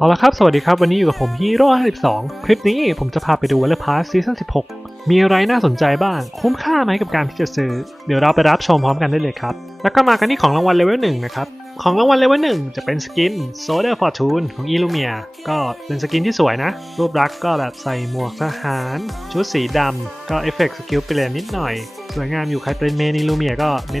เอาละครับ สวัสดีครับ วันนี้อยู่กับผมฮีโร่52 คลิปนี้ผมจะพาไปดูวันเลพาร์ซีซั่น16 มีอะไรน่าสนใจบ้าง คุ้มค่าไหมกับการที่จะซื้อ เดี๋ยวเราไปรับชมพร้อมกันได้เลยครับ แล้วก็มากันที่ของรางวัลเลเวลหนึ่งนะครับ ของรางวัลเลเวลหนึ่งจะเป็นสกิน Soda Fortune ของ i l l u m i a ก็เป็นสกินที่สวยนะ รูปลักษณ์ก็แบบใส่หมวกทหาร ชุดสีดำก็เอฟเฟกต์สกิลเปลี่ยนนิดหน่อย สวยงามอยู่ใครเป็นเมน i l l u m i a ก็ไม่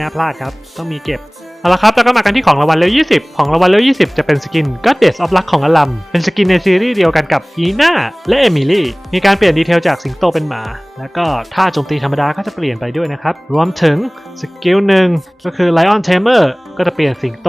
น่าพลาดครับ ต้องมีเก็บ เอาละครับแล้วก็มากันที่ของรางวัลเลเวล20 ของรางวัลเลเวล20 จะเป็นสกิน Goddess of Luck ของอลัม เป็นสกินในซีรีส์เดียวกันกับยีน่าและเอมิลี่ มีการเปลี่ยนดีเทลจากสิงโตเป็นหมา แล้วก็ท่าโจมตีธรรมดาก็จะเปลี่ยนไปด้วยนะครับ รวมถึงสกิลหนึ่งก็คือ Lion Tamer ก็จะเปลี่ยนสิงโต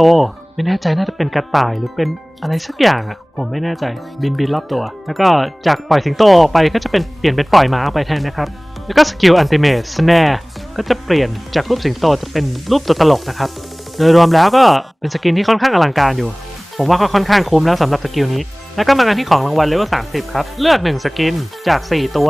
ไม่แน่ใจน่าจะเป็นกระต่ายหรือเป็นอะไรสักอย่างอะ ผมไม่แน่ใจบินบินรอบตัว แล้วก็จากปล่อยสิงโตออกไปก็จะเป็นเปลี่ยนเป็นปล่อยหมาออกไปแทนนะครับแล้วก็สกิลอันติเม e สแนร์ก็จะเปลี่ยนจากรูปสิงโตจะเป็นรูปตัวตลกนะครับ โดยรวมแล้วก็เป็นสกินที่ค่อนข้างอลังการอยู่ ผมว่าก็ค่อนข้างคุ้มแล้วสำหรับสกิลนี้ แล้วก็มากันที่ของรางวัลเลเวล30 ครับ เลือก 1 สกินจาก 4 ตัว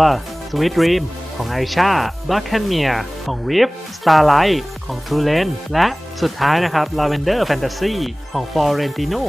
Sweet Dream ของไอชา Black c a m i a ของ w i f Starlight ของ t u l e n และสุดท้ายนะครับ Lavender Fantasy ของ Florentino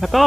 แล้วก็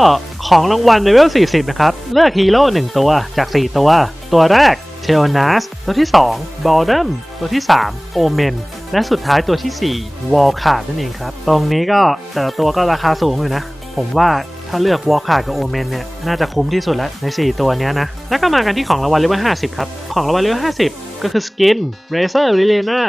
ของรางวัลเลเวล40 นะครับ เลือกฮีโร่1ตัวจาก 4 ตัว ตัวแรก เทโอนัสตัวที่2บอลดัมตัวที่3โอเมนและสุดท้ายตัวที่4วอลคาร์ดนั่นเองครับ ตรงนี้ก็แต่ละตัวก็ราคาสูงอยู่นะ ผมว่าถ้าเลือกวอลคาร์ดกับโอเมนเนี่ย น่าจะคุ้มที่สุดแล้วใน 4 ตัวนี้นะ แล้วก็มากันที่ของรางวัลเลเวล50 ครับ ของรางวัลเลเวล50 ก็คือสกินเรเซอร์ริเลนา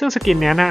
ซึ่งสกินเนี้ยนะ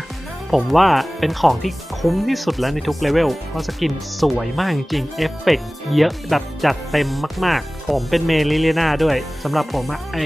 ผมว่าเป็นของที่คุ้มที่สุดแล้วในทุกเลเวล เพราะสกินสวยมากจริงเอฟเฟกต์เยอะแบบจัดเต็มมาก ๆ ผมเป็นเมลิเลนาด้วยสำหรับผมอะไอ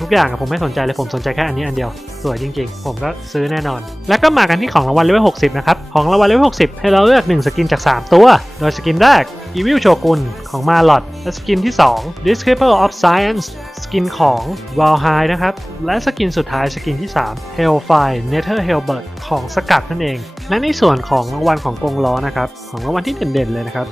ทุกอย่างอะผมไม่สนใจเลยผมสนใจแค่อันนี้อันเดียว สวยจริง ๆ ผมก็ซื้อแน่นอน แล้วก็มากันที่ของรางวัลเลเวล 60 นะครับ ของรางวัลเลเวล 60 ให้เราเลือก 1 สกินจาก 3 ตัว โดยสกินแรก อีวิลโชกุนของมาลอดและสกินที่ 2 Disciple of Science สกินของวอลไฮนะครับ และสกินสุดท้ายสกินที่ 3 Hellfire Nether Hellbird ของสกัดนั่นเอง และในส่วนของรางวัลของกงล้อนะครับ ของรางวัลที่เด่นๆเลยนะครับ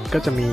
ก็จะมี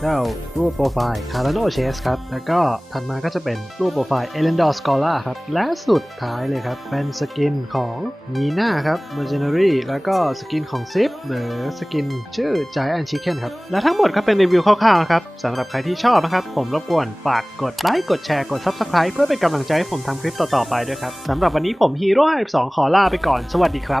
เจ้ารูปโปรไฟล์ Cardano Chase ครับ แล้วก็ถัดมาก็จะเป็นรูปโปรไฟล์ Elendor Scholar ครับ และสุดท้ายเลยครับ เป็นสกินของนีน่าครับ Mercenary แล้วก็สกินของ Zip หรือสกินชื่อ Giant Chicken ครับ และทั้งหมดก็เป็นรีวิวคร่าวๆนะครับสำหรับใครที่ชอบนะครับ ผมรบกวนฝากกดไลค์ กดแชร์ กด Subscribe เพื่อเป็นกำลังใจให้ผมทำคลิปต่อๆไปด้วยครับสำหรับวันนี้ผมฮีโร่52ขอลาไปก่อน สวัสดีครั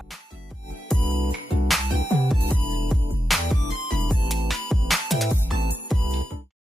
บ